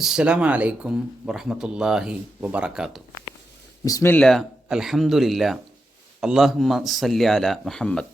അസ്സലാമു അലൈക്കും വറഹമത്തല്ലാഹി വബർക്കാത്തു ബിസ്മില്ല അൽഹംദുലില്ല അള്ളാഹുമ്മ സല്ലി അല മുഹമ്മദ്.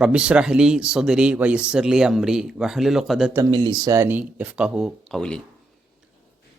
റബിഷ്റഹ്ലി സദരി വയസ്സർലി അമ്രി വഹലുൽ ഖദത്തമ്മിൽ ലിസാനി യഫ്കഹു കൗലി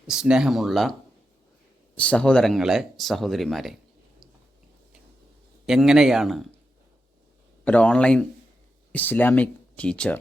സ്നേഹമുള്ള സഹോദരങ്ങളെ സഹോദരിമാരെ എങ്ങനെയാണ് ഒരു ഓൺലൈൻ ഇസ്ലാമിക് ടീച്ചർ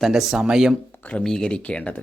തന്റെ സമയം ക്രമീകരിക്കേണ്ടത്?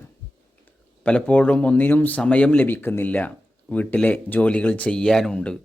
പലപ്പോഴും ഒന്നിനും സമയം ലഭിക്കുന്നില്ല. വീട്ടിലെ ജോലികൾ ചെയ്യാനുണ്ട്.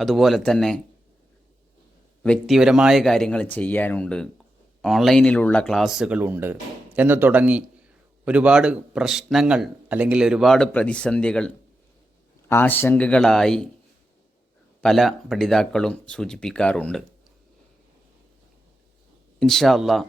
അതുപോലെ തന്നെ വ്യക്തിപരമായ കാര്യങ്ങൾ ചെയ്യാനുണ്ട്. ഓൺലൈനിലുള്ള ക്ലാസ്സുകളുണ്ട്. എന്ന് തുടങ്ങി ഒരുപാട് പ്രശ്നങ്ങൾ അല്ലെങ്കിൽ ഒരുപാട് പ്രതിസന്ധികൾ ആശങ്കകളായി പല പഠിതാക്കളും സൂചിപ്പിക്കാറുണ്ട്. ഇൻഷാല്ല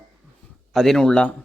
അതിനുള്ള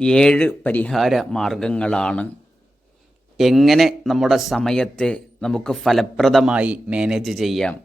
ഏഴ് പരിഹാര മാർഗങ്ങളാണ്. എങ്ങനെ നമ്മുടെ സമയത്തെ നമുക്ക് ഫലപ്രദമായി മാനേജ് ചെയ്യാം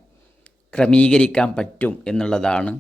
ക്രമീകരിക്കാൻ പറ്റും എന്നുള്ളതാണ്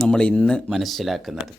നമ്മൾ ഇന്ന് മനസ്സിലാക്കുന്നത്.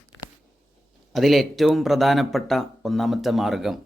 അതിലേറ്റവും പ്രധാനപ്പെട്ട ഒന്നാമത്തെ മാർഗം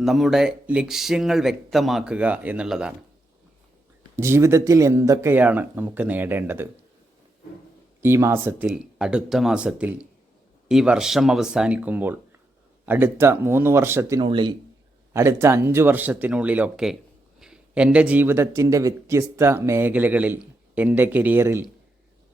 നമ്മുടെ ലക്ഷ്യങ്ങൾ വ്യക്തമാക്കുക എന്നുള്ളതാണ്. ജീവിതത്തിൽ എന്തൊക്കെയാണ് നമുക്ക് നേടേണ്ടത്? ഈ മാസത്തിൽ അടുത്ത മാസത്തിൽ ഈ വർഷം അവസാനിക്കുമ്പോൾ അടുത്ത മൂന്ന് വർഷത്തിനുള്ളിൽ അടുത്ത അഞ്ച് വർഷത്തിനുള്ളിലൊക്കെ എന്റെ ജീവിതത്തിന്റെ വ്യത്യസ്ത മേഖലകളിൽ എന്റെ കരിയറിൽ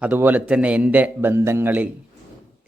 അതുപോലെ തന്നെ എന്റെ ബന്ധങ്ങളിൽ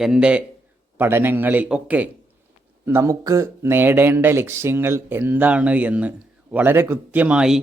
എന്റെ പഠനങ്ങളിൽ ഒക്കെ നമുക്ക് നേടേണ്ട ലക്ഷ്യങ്ങൾ എന്താണ് എന്ന് വളരെ കൃത്യമായി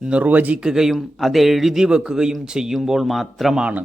നിർവചിക്കുകയും അത് എഴുതി വെക്കുകയും ചെയ്യുമ്പോൾ മാത്രമാണ്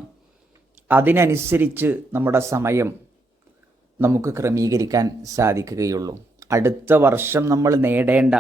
അതിനനുസരിച്ച് നമ്മുടെ സമയം നമുക്ക് ക്രമീകരിക്കാൻ സാധിക്കുകയുള്ളൂ. അടുത്ത വർഷം നമ്മൾ നേടേണ്ട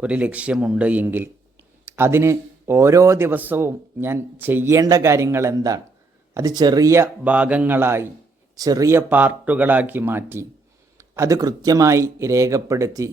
ഒരു ലക്ഷ്യമുണ്ട് എങ്കിൽ അതിന് ഓരോ ദിവസവും ഞാൻ ചെയ്യേണ്ട കാര്യങ്ങൾ എന്താണ്? അത് ചെറിയ ഭാഗങ്ങളായി ചെറിയ പാർട്ടുകളാക്കി മാറ്റി അത് കൃത്യമായി രേഖപ്പെടുത്തി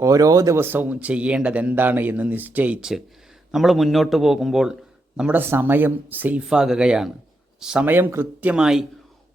ഓരോ ദിവസവും ചെയ്യേണ്ടത് എന്താണ് എന്ന് നിശ്ചയിച്ച് നമ്മൾ മുന്നോട്ട് പോകുമ്പോൾ നമ്മുടെ സമയം സേഫാകുകയാണ് സമയം കൃത്യമായി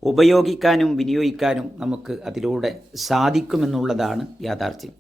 ഉപയോഗിക്കാനും വിനിയോഗിക്കാനും നമുക്ക് അതിലൂടെ സാധിക്കുമെന്നുള്ളതാണ് യാഥാർത്ഥ്യം.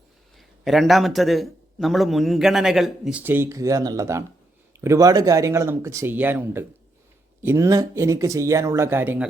രണ്ടാമത്തത് നമ്മൾ മുൻഗണനകൾ നിശ്ചയിക്കുക എന്നുള്ളതാണ്. ഒരുപാട് കാര്യങ്ങൾ നമുക്ക് ചെയ്യാനുണ്ട്. ഇന്ന് എനിക്ക് ചെയ്യാനുള്ള കാര്യങ്ങൾ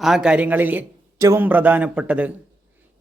ആ കാര്യങ്ങളിൽ ഏറ്റവും പ്രധാനപ്പെട്ടത്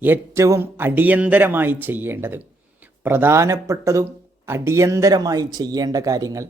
ഏറ്റവും അടിയന്തരമായി ചെയ്യേണ്ടത് പ്രധാനപ്പെട്ടതും അടിയന്തരമായി ചെയ്യേണ്ട കാര്യങ്ങൾ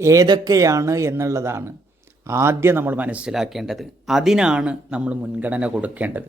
ഏതൊക്കെയാണ് എന്നുള്ളതാണ്. ആദ്യം നമ്മൾ മനസ്സിലാക്കേണ്ടത് അതിനാണ് നമ്മൾ മുൻഗണന കൊടുക്കേണ്ടത്.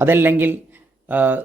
അതല്ലെങ്കിൽ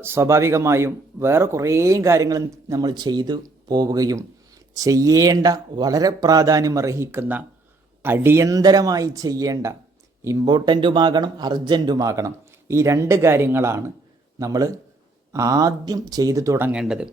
സ്വാഭാവികമായും വേറെ കുറേ കാര്യങ്ങൾ നമ്മൾ ചെയ്തു പോവുകയും ചെയ്യേണ്ട വളരെ പ്രാധാന്യം അർഹിക്കുന്ന അടിയന്തരമായി ചെയ്യേണ്ട ഇമ്പോർട്ടന്റുമാകണം അർജന്റുമാകണം ഈ രണ്ട് കാര്യങ്ങളാണ് നമ്മൾ ആദ്യം ചെയ്തു തുടങ്ങേണ്ടത്.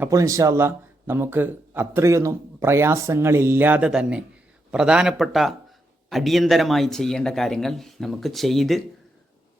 അപ്പോൾ ഇൻഷാല്ല നമുക്ക് അത്രയൊന്നും പ്രയാസങ്ങളില്ലാതെ തന്നെ പ്രധാനപ്പെട്ട അടിയന്തരമായി ചെയ്യേണ്ട കാര്യങ്ങൾ നമുക്ക് ചെയ്ത്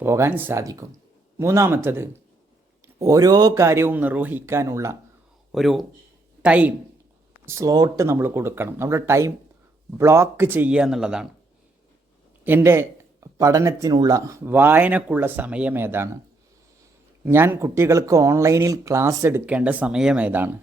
പോകാൻ സാധിക്കും. മൂന്നാമത്തത് ഓരോ കാര്യവും നിർവഹിക്കാനുള്ള ഒരു ടൈം സ്ലോട്ട് നമ്മൾ കൊടുക്കണം. നമ്മുടെ ടൈം ബ്ലോക്ക് ചെയ്യുക എന്നുള്ളതാണ്. എന്റെ പഠനത്തിനുള്ള വായനക്കുള്ള സമയം ഏതാണ്? ഞാൻ കുട്ടികൾക്ക് ഓൺലൈനിൽ ക്ലാസ് എടുക്കേണ്ട സമയം ഏതാണ്?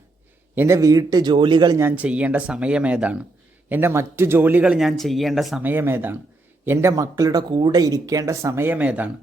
എന്റെ വീട്ടു ജോലികൾ ഞാൻ ചെയ്യേണ്ട സമയം ഏതാണ്? എന്റെ മറ്റു ജോലികൾ ഞാൻ ചെയ്യേണ്ട സമയമേതാണ് എന്റെ മക്കളുടെ കൂടെ ഇരിക്കേണ്ട സമയമേതാണ്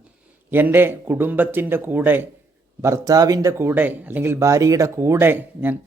എന്റെ കുടുംബത്തിന്റെ കൂടെ ഭർത്താവിന്റെ കൂടെ അല്ലെങ്കിൽ ഭാര്യയുടെ കൂടെ ഞാൻ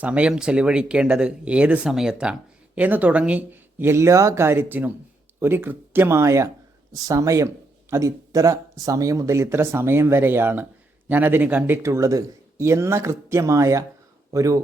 സമയം ചെലവഴിക്കേണ്ടത് ഏത് സമയത്താണ്? എന്ന് തുടങ്ങി എല്ലാ കാര്യത്തിനും ഒരു കൃത്യമായ സമയം അത് ഇത്ര സമയം മുതൽ ഇത്ര സമയം വരെയാണ് ഞാനതിന് കണ്ടിട്ടുള്ളത് എന്ന കൃത്യമായ ഒരു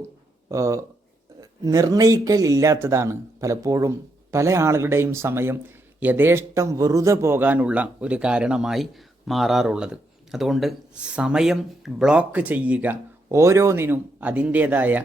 നിർണയിക്കൽ ഇല്ലാത്തതാണ് പലപ്പോഴും പല ആളുകളുടെയും സമയം യഥേഷ്ടം വെറുതെ പോകാനുള്ള ഒരു കാരണമായി മാറാറുള്ളത്. അതുകൊണ്ട് സമയം ബ്ലോക്ക് ചെയ്യുക ഓരോന്നിനും അതിന്റേതായ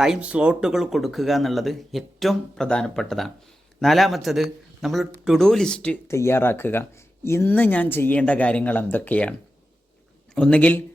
ടൈം സ്ലോട്ടുകൾ കൊടുക്കുക എന്നുള്ളത് ഏറ്റവും പ്രധാനപ്പെട്ടതാണ്. നാലാമത്തത് നമ്മൾ ടു ഡു ലിസ്റ്റ് തയ്യാറാക്കുക. ഇന്ന് ഞാൻ ചെയ്യേണ്ട കാര്യങ്ങൾ എന്തൊക്കെയാണ്? ഒന്നുകിൽ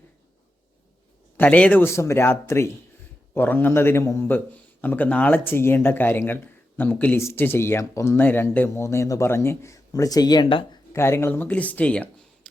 തലേ ദിവസം രാത്രി ഉറങ്ങുന്നതിന് മുമ്പ് നമുക്ക് നാളെ ചെയ്യേണ്ട കാര്യങ്ങൾ നമുക്ക് ലിസ്റ്റ് ചെയ്യാം. ഒന്ന് രണ്ട് മൂന്ന് എന്ന് പറഞ്ഞ് നമ്മൾ ചെയ്യേണ്ട കാര്യങ്ങൾ നമുക്ക് ലിസ്റ്റ് ചെയ്യാം.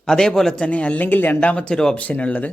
അതേപോലെ തന്നെ അല്ലെങ്കിൽ രണ്ടാമത്തെ ഒരു ഓപ്ഷൻ ഉള്ളത്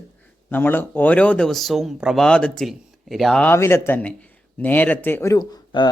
നമ്മൾ ഓരോ ദിവസവും പ്രഭാതത്തിൽ രാവിലെ തന്നെ നേരത്തെ ഒരു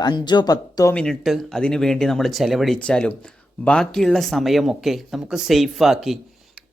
അഞ്ചോ പത്തോ മിനിറ്റ് അതിനു വേണ്ടി നമ്മൾ ചെലവഴിച്ചാലും ബാക്കിയുള്ള സമയമൊക്കെ നമുക്ക് സേഫാക്കി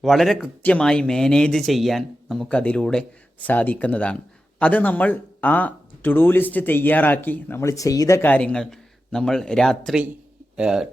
വളരെ കൃത്യമായി മാനേജ് ചെയ്യാൻ നമുക്കതിലൂടെ സാധിക്കുന്നതാണ്. അത് നമ്മൾ ആ ടു ഡു ലിസ്റ്റ് തയ്യാറാക്കി നമ്മൾ ചെയ്ത കാര്യങ്ങൾ നമ്മൾ രാത്രി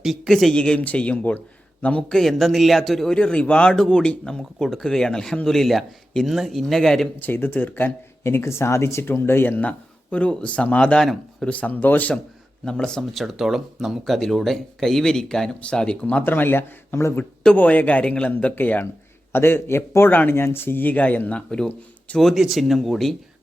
ടിക്ക് ചെയ്യുകയും ചെയ്യുമ്പോൾ നമുക്ക് എന്തെന്നില്ലാത്തൊരു ഒരു റിവാർഡ് കൂടി നമുക്ക് കൊടുക്കുകയാണ്. അലഹമില്ല ഇന്ന് ഇന്ന കാര്യം ചെയ്തു തീർക്കാൻ എനിക്ക് സാധിച്ചിട്ടുണ്ട് എന്ന ഒരു സമാധാനം ഒരു സന്തോഷം നമ്മളെ സംബന്ധിച്ചിടത്തോളം നമുക്കതിലൂടെ കൈവരിക്കാനും സാധിക്കും. മാത്രമല്ല നമ്മൾ വിട്ടുപോയ കാര്യങ്ങൾ എന്തൊക്കെയാണ്? അത് എപ്പോഴാണ് ഞാൻ ചെയ്യുക എന്ന ഒരു ചോദ്യചിഹ്നം കൂടി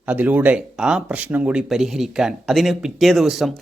അതിലൂടെ ആ പ്രശ്നം കൂടി പരിഹരിക്കാൻ അതിന് പിറ്റേ ദിവസം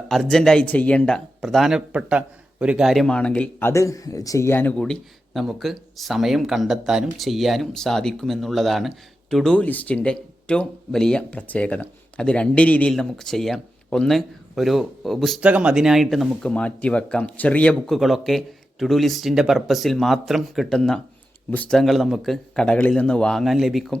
അർജന്റായി ചെയ്യേണ്ട പ്രധാനപ്പെട്ട ഒരു കാര്യമാണെങ്കിൽ അത് ചെയ്യാനുകൂടി നമുക്ക് സമയം കണ്ടെത്താനും ചെയ്യാനും സാധിക്കുമെന്നുള്ളതാണ് ടു ഡു ലിസ്റ്റിന്റെ ഏറ്റവും വലിയ പ്രത്യേകത. അത് രണ്ട് രീതിയിൽ നമുക്ക് ചെയ്യാം. ഒന്ന് ഒരു പുസ്തകം അതിനായിട്ട് നമുക്ക് മാറ്റിവെക്കാം. ചെറിയ ബുക്കുകളൊക്കെ ടു ഡു ലിസ്റ്റിന്റെ പർപ്പസിൽ മാത്രം കിട്ടുന്ന പുസ്തകങ്ങൾ നമുക്ക് കടകളിൽ നിന്ന് വാങ്ങാൻ ലഭിക്കും.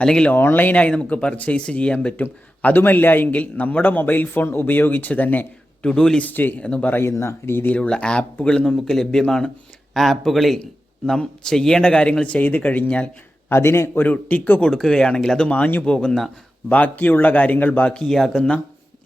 അല്ലെങ്കിൽ ഓൺലൈനായി നമുക്ക് പർച്ചേസ് ചെയ്യാൻ പറ്റും. അതുമല്ല എങ്കിൽ നമ്മുടെ മൊബൈൽ ഫോൺ ഉപയോഗിച്ച് തന്നെ ടു ഡു ലിസ്റ്റ് എന്ന് പറയുന്ന രീതിയിലുള്ള ആപ്പുകൾ നമുക്ക് ലഭ്യമാണ്. ആപ്പുകളിൽ നാം ചെയ്യേണ്ട കാര്യങ്ങൾ ചെയ്തു കഴിഞ്ഞാൽ അതിന് ഒരു ടിക്ക് കൊടുക്കുകയാണെങ്കിൽ അത് മാഞ്ഞു പോകുന്ന ബാക്കിയുള്ള കാര്യങ്ങൾ ബാക്കിയാക്കുന്ന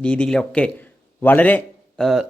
രീതിയിലൊക്കെ വളരെ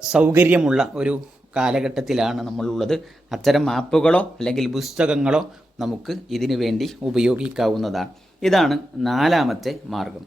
സൗകര്യമുള്ള ഒരു കാലഘട്ടത്തിലാണ് നമ്മളുള്ളത്. അത്തരം ആപ്പുകളോ അല്ലെങ്കിൽ പുസ്തകങ്ങളോ നമുക്ക് ഇതിനു വേണ്ടി ഉപയോഗിക്കാവുന്നതാണ്. ഇതാണ് നാലാമത്തെ മാർഗം.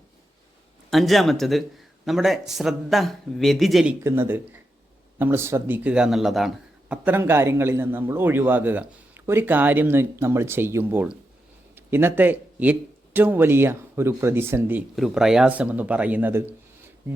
അഞ്ചാമത്തേത് നമ്മുടെ ശ്രദ്ധ വ്യതിചലിക്കുന്നത് നമ്മൾ ശ്രദ്ധിക്കുക എന്നുള്ളതാണ്. അത്തരം കാര്യങ്ങളിൽ നിന്ന് നമ്മൾ ഒഴിവാക്കുക ഒരു കാര്യം നമ്മൾ ചെയ്യുമ്പോൾ ഇന്നത്തെ ഏറ്റവും വലിയ ഒരു പ്രതിസന്ധി ഒരു പ്രയാസമെന്ന് പറയുന്നത്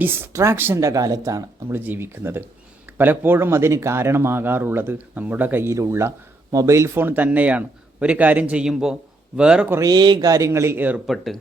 ഡിസ്ട്രാക്ഷന്റെ കാലത്താണ് നമ്മൾ ജീവിക്കുന്നത്. പലപ്പോഴും അതിന് കാരണമാകാറുള്ളത് നമ്മുടെ കയ്യിലുള്ള മൊബൈൽ ഫോൺ തന്നെയാണ്. ഒരു കാര്യം ചെയ്യുമ്പോൾ വേറെ കുറേ കാര്യങ്ങളിൽ ഏർപ്പെട്ട്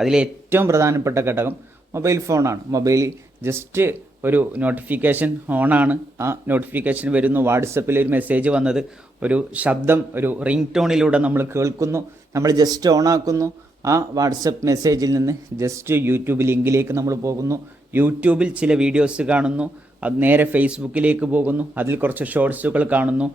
അതിലെ ഏറ്റവും പ്രധാനപ്പെട്ട ഘടകം മൊബൈൽ ഫോണാണ്. മൊബൈലിൽ ജസ്റ്റ് ഒരു നോട്ടിഫിക്കേഷൻ ഓണാണ്. ആ നോട്ടിഫിക്കേഷൻ വരുന്നു വാട്സപ്പിൽ ഒരു മെസ്സേജ് വന്നത് ഒരു ശബ്ദം ഒരു റിംഗ് ടോണിലൂടെ നമ്മൾ കേൾക്കുന്നു നമ്മൾ ജസ്റ്റ് ഓണാക്കുന്നു. ആ വാട്സപ്പ് മെസ്സേജിൽ നിന്ന് ജസ്റ്റ് യൂട്യൂബ് ലിങ്കിലേക്ക് നമ്മൾ പോകുന്നു. യൂട്യൂബിൽ ചില വീഡിയോസ് കാണുന്നു. അത് നേരെ ഫേസ്ബുക്കിലേക്ക് പോകുന്നു. അതിൽ കുറച്ച് ഷോർട്സുകൾ കാണുന്നു.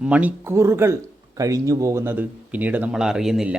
മണിക്കൂറുകൾ കഴിഞ്ഞു പോകുന്നത് പിന്നീട് നമ്മൾ അറിയുന്നില്ല.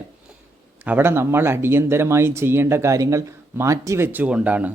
അവിടെ നമ്മൾ അടിയന്തരമായി ചെയ്യേണ്ട കാര്യങ്ങൾ മാറ്റിവെച്ചുകൊണ്ടാണ്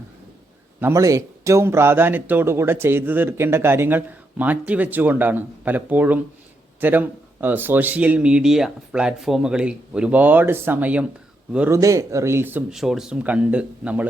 നമ്മൾ ഏറ്റവും പ്രാധാന്യത്തോടുകൂടെ ചെയ്തു തീർക്കേണ്ട കാര്യങ്ങൾ മാറ്റിവെച്ചുകൊണ്ടാണ് പലപ്പോഴും ഇത്തരം സോഷ്യൽ മീഡിയ പ്ലാറ്റ്ഫോമുകളിൽ ഒരുപാട് സമയം വെറുതെ റീൽസും ഷോർട്സും കണ്ട് നമ്മൾ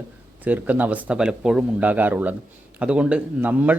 തീർക്കുന്ന അവസ്ഥ പലപ്പോഴും ഉണ്ടാകാറുള്ളത്. അതുകൊണ്ട് നമ്മൾ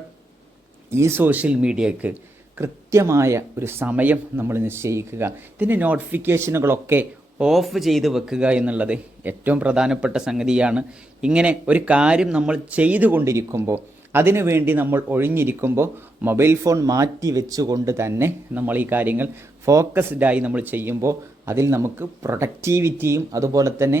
ഈ സോഷ്യൽ മീഡിയക്ക് കൃത്യമായ ഒരു സമയം നമ്മൾ നിശ്ചയിക്കുക. ഇതിന്റെ നോട്ടിഫിക്കേഷനുകളൊക്കെ ഓഫ് ചെയ്ത് വെക്കുക എന്നുള്ളത് ഏറ്റവും പ്രധാനപ്പെട്ട സംഗതിയാണ്. ഇങ്ങനെ ഒരു കാര്യം നമ്മൾ ചെയ്തുകൊണ്ടിരിക്കുമ്പോൾ അതിനു വേണ്ടി നമ്മൾ ഒഴിഞ്ഞിരിക്കുമ്പോൾ മൊബൈൽ ഫോൺ മാറ്റി വെച്ചുകൊണ്ട് തന്നെ നമ്മൾ ഈ കാര്യങ്ങൾ ഫോക്കസ്ഡായി നമ്മൾ ചെയ്യുമ്പോൾ അതിൽ നമുക്ക് പ്രൊഡക്റ്റിവിറ്റിയും അതുപോലെ തന്നെ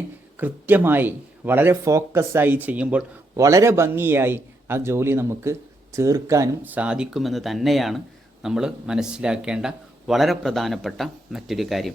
കൃത്യമായി വളരെ ഫോക്കസായി ചെയ്യുമ്പോൾ വളരെ ഭംഗിയായി ആ ജോലി നമുക്ക് തീർക്കാനും സാധിക്കുമെന്ന് തന്നെയാണ് നമ്മൾ മനസ്സിലാക്കേണ്ട വളരെ പ്രധാനപ്പെട്ട മറ്റൊരു കാര്യം.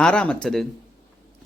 ആറാമത്തത്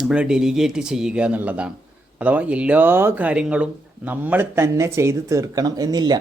നമ്മൾ ഡെലിഗേറ്റ് ചെയ്യുക എന്നുള്ളതാണ്. അഥവാ എല്ലാ കാര്യങ്ങളും നമ്മൾ തന്നെ ചെയ്തു തീർക്കണം എന്നില്ല.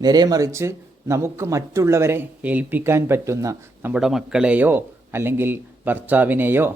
നേരെ മറിച്ച് നമുക്ക് മറ്റുള്ളവരെ ഏൽപ്പിക്കാൻ പറ്റുന്ന നമ്മുടെ മക്കളെയോ അല്ലെങ്കിൽ ഭർത്താവിനെയോ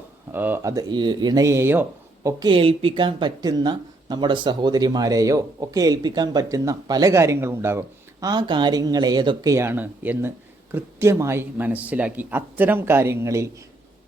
അത് ഇണയെയോ ഒക്കെ ഏൽപ്പിക്കാൻ പറ്റുന്ന നമ്മുടെ സഹോദരിമാരെയോ ഒക്കെ ഏൽപ്പിക്കാൻ പറ്റുന്ന പല കാര്യങ്ങളുണ്ടാകും. ആ കാര്യങ്ങൾ ഏതൊക്കെയാണ് എന്ന് കൃത്യമായി മനസ്സിലാക്കി അത്തരം കാര്യങ്ങളിൽ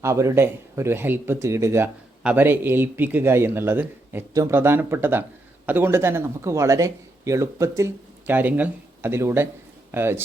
അവരുടെ ഒരു ഹെൽപ്പ് തേടുക അവരെ ഏൽപ്പിക്കുക എന്നുള്ളത് ഏറ്റവും പ്രധാനപ്പെട്ടതാണ്. അതുകൊണ്ട് തന്നെ നമുക്ക് വളരെ എളുപ്പത്തിൽ കാര്യങ്ങൾ അതിലൂടെ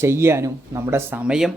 ചെയ്യാനും നമ്മുടെ സമയം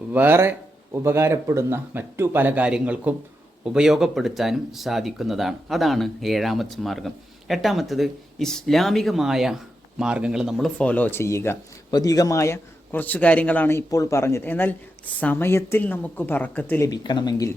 വേറെ ഉപകാരപ്പെടുന്ന മറ്റു പല കാര്യങ്ങൾക്കും ഉപയോഗപ്പെടുത്താനും സാധിക്കുന്നതാണ്. അതാണ് ഏഴാമത്തെ മാർഗം. എട്ടാമത്തത് ഇസ്ലാമികമായ മാർഗങ്ങൾ നമ്മൾ ഫോളോ ചെയ്യുക. ഭൗതികമായ കുറച്ച് കാര്യങ്ങളാണ് ഇപ്പോൾ പറഞ്ഞത്. എന്നാൽ സമയത്തിൽ നമുക്ക് പറക്കത്ത് ലഭിക്കണമെങ്കിൽ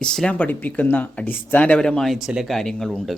ഇസ്ലാം പഠിപ്പിക്കുന്ന അടിസ്ഥാനപരമായ ചില കാര്യങ്ങളുണ്ട്.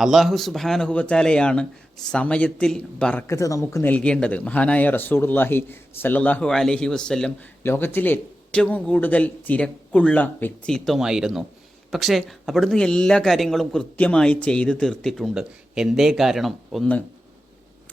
അള്ളാഹു സുബാനുഹുവത്താലയാണ് സമയത്തിൽ ബറക്കത്ത് നമുക്ക് നൽകേണ്ടത്. മഹാനായ റസൂലുള്ളാഹി സല്ലാഹു അലഹി വസ്ല്ലം ലോകത്തിലെ ഏറ്റവും കൂടുതൽ തിരക്കുള്ള വ്യക്തിത്വമായിരുന്നു. പക്ഷേ അവിടുന്ന് എല്ലാ കാര്യങ്ങളും കൃത്യമായി ചെയ്തു തീർത്തിട്ടുണ്ട്. എന്തേ കാരണം? ഒന്ന്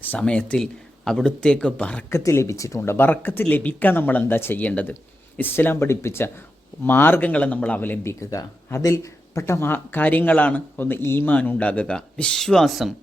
സമയത്തിൽ അവിടുത്തേക്ക് ബറക്കത്ത് ലഭിച്ചിട്ടുണ്ട്. ബറക്കത്ത് ലഭിക്കാൻ നമ്മൾ എന്താ ചെയ്യേണ്ടത്? ഇസ്ലാം പഠിപ്പിച്ച മാർഗങ്ങളെ നമ്മൾ അവലംബിക്കുക. അതിൽ പെട്ട കാര്യങ്ങളാണ് ഒന്ന് ഈമാൻ ഉണ്ടാകുക. വിശ്വാസം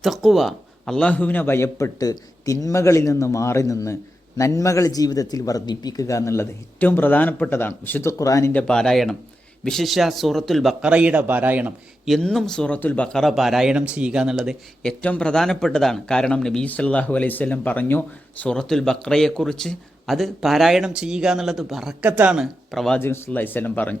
തക്കുവ അള്ളാഹുവിനെ ഭയപ്പെട്ട് തിന്മകളിൽ നിന്ന് മാറി നിന്ന് നന്മകൾ ജീവിതത്തിൽ വർദ്ധിപ്പിക്കുക എന്നുള്ളത് ഏറ്റവും പ്രധാനപ്പെട്ടതാണ്. വിശുദ്ധ ഖുറാനിന്റെ പാരായണം. വിശിഷ്യ സൂറത്തുൽ ബക്കറയുടെ പാരായണം. എന്നും സൂറത്തുൽ ബക്കറ പാരായണം ചെയ്യുക എന്നുള്ളത് ഏറ്റവും പ്രധാനപ്പെട്ടതാണ്. കാരണം നബീ സല്ലാഹു അലൈഹി സ്വലം പറഞ്ഞു സൂറത്തുൽ ബക്കറയെക്കുറിച്ച് അത് പാരായണം ചെയ്യുക എന്നുള്ളത് വറക്കത്താണ്. പ്രവാചകൻ അലൈഹി പറഞ്ഞു.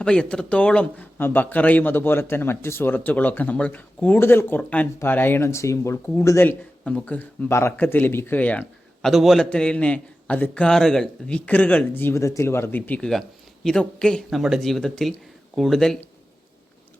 അപ്പോൾ എത്രത്തോളം ബക്കറയും അതുപോലെ തന്നെ മറ്റ് സൂറത്തുകളൊക്കെ നമ്മൾ കൂടുതൽ ഖുർആൻ പാരായണം ചെയ്യുമ്പോൾ കൂടുതൽ നമുക്ക് വറക്കത്ത് ലഭിക്കുകയാണ്. അതുപോലെ തന്നെ അതുക്കാറുകൾ വിക്രുകൾ ജീവിതത്തിൽ വർദ്ധിപ്പിക്കുക. ഇതൊക്കെ നമ്മുടെ ജീവിതത്തിൽ കൂടുതൽ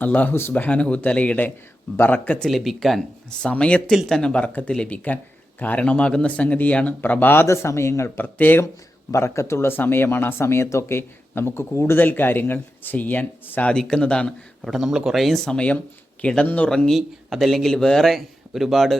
അള്ളാഹു സുബാനഹുത്തലയുടെ ബറക്കത്ത് ലഭിക്കാൻ സമയത്തിൽ തന്നെ ബറക്കത്ത് ലഭിക്കാൻ കാരണമാകുന്ന സംഗതിയാണ്. പ്രഭാത സമയങ്ങൾ പ്രത്യേകം ബറക്കത്തുള്ള സമയമാണ്. ആ സമയത്തൊക്കെ നമുക്ക് കൂടുതൽ കാര്യങ്ങൾ ചെയ്യാൻ സാധിക്കുന്നതാണ്. അവിടെ നമ്മൾ കുറേ സമയം കിടന്നുറങ്ങി അതല്ലെങ്കിൽ വേറെ ഒരുപാട്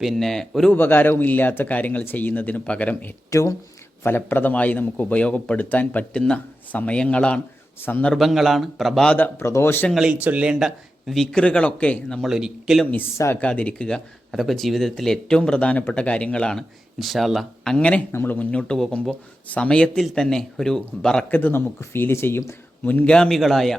പിന്നെ ഒരു ഉപകാരവും ഇല്ലാത്ത കാര്യങ്ങൾ ചെയ്യുന്നതിന് പകരം ഏറ്റവും ഫലപ്രദമായി നമുക്ക് ഉപയോഗപ്പെടുത്താൻ പറ്റുന്ന സമയങ്ങളാണ് സന്ദർഭങ്ങളാണ്. പ്രഭാത പ്രദോഷങ്ങളിൽ ചൊല്ലേണ്ട വിക്രുകളൊക്കെ നമ്മൾ ഒരിക്കലും മിസ്സാക്കാതിരിക്കുക. അതൊക്കെ ജീവിതത്തിലെ ഏറ്റവും പ്രധാനപ്പെട്ട കാര്യങ്ങളാണ്. ഇൻഷാല്ല അങ്ങനെ നമ്മൾ മുന്നോട്ട് പോകുമ്പോൾ സമയത്തിൽ തന്നെ ഒരു ബറക്കത്ത് നമുക്ക് ഫീൽ ചെയ്യും. മുൻഗാമികളായ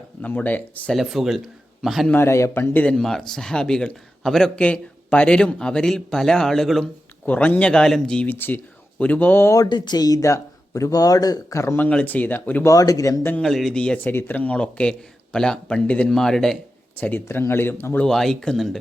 നമ്മുടെ സെലഫുകൾ മഹന്മാരായ പണ്ഡിതന്മാർ സഹാബികൾ അവരൊക്കെ പലരും അവരിൽ പല ആളുകളും കുറഞ്ഞ കാലം ജീവിച്ച് ഒരുപാട് ചെയ്ത ഒരുപാട് കർമ്മങ്ങൾ ചെയ്ത ഒരുപാട് ഗ്രന്ഥങ്ങൾ എഴുതിയ ചരിത്രങ്ങളൊക്കെ പല പണ്ഡിതന്മാരുടെ ചരിത്രങ്ങളിലും നമ്മൾ വായിക്കുന്നുണ്ട്.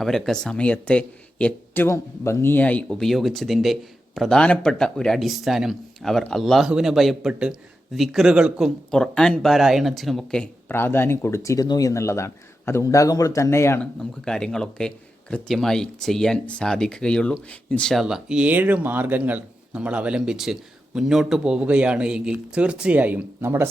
അവരൊക്കെ സമയത്തെ ഏറ്റവും ഭംഗിയായി ഉപയോഗിച്ചതിന്റെ പ്രധാനപ്പെട്ട ഒരു അടിസ്ഥാനം അവർ അള്ളാഹുവിനെ ഭയപ്പെട്ട് വിക്രുകൾക്കും ഖുർആൻ പാരായണത്തിനുമൊക്കെ പ്രാധാന്യം കൊടുത്തിരുന്നു എന്നുള്ളതാണ്. അതുണ്ടാകുമ്പോൾ തന്നെയാണ് നമുക്ക് കാര്യങ്ങളൊക്കെ കൃത്യമായി ചെയ്യാൻ സാധിക്കുകയുള്ളൂ. ഇൻഷാല്ല ഏഴ് മാർഗങ്ങൾ നമ്മൾ അവലംബിച്ച് മുന്നോട്ട് പോവുകയാണ് എങ്കിൽ തീർച്ചയായും നമ്മുടെ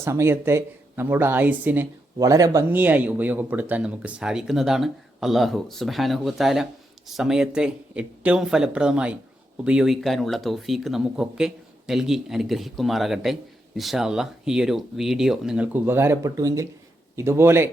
സമയത്തെ നമ്മുടെ ആയുസ്സിനെ വളരെ ഭംഗിയായി ഉപയോഗപ്പെടുത്താൻ നമുക്ക് സാധിക്കുന്നതാണ്. അള്ളാഹു സുബാനുഹുത്താല സമയത്തെ ഏറ്റവും ഫലപ്രദമായി ഉപയോഗിക്കാനുള്ള തൗഫീക്ക് നമുക്കൊക്കെ നൽകി അനുഗ്രഹിക്കുമാറാകട്ടെ. ഇൻഷാ ഈ ഒരു വീഡിയോ നിങ്ങൾക്ക് ഉപകാരപ്പെട്ടുവെങ്കിൽ ഇതുപോലെ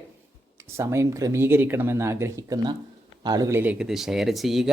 സമയം ക്രമീകരിക്കണമെന്ന് ആഗ്രഹിക്കുന്ന ആളുകളിലേക്ക് ഇത് ഷെയർ ചെയ്യുക.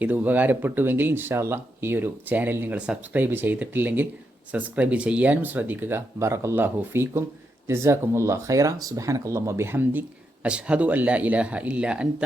ഇത് ഉപകാരപ്പെട്ടുവെങ്കിൽ ഇൻഷാല്ല ഈ ഒരു ചാനൽ നിങ്ങൾ സബ്സ്ക്രൈബ് ചെയ്തിട്ടില്ലെങ്കിൽ സബ്സ്ക്രൈബ് ചെയ്യാനും ശ്രദ്ധിക്കുക. ബറക്കല്ലാഹു ഫീക്കും. ജസാക്കുമുള്ള ഖൈറ. സുബാനക്കല്ലാ ബിഹംദി. അഷ്ഹദു അല്ല ഇലാഹ ഇല്ല അൻത.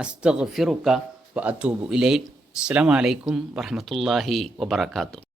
അസ്തഗ്ഫിറുക വ അത്തൂബു ഇലൈക്. അസ്സലാമു അലൈക്കും വറഹമത്തല്ലാഹി വബറകാതുഹു.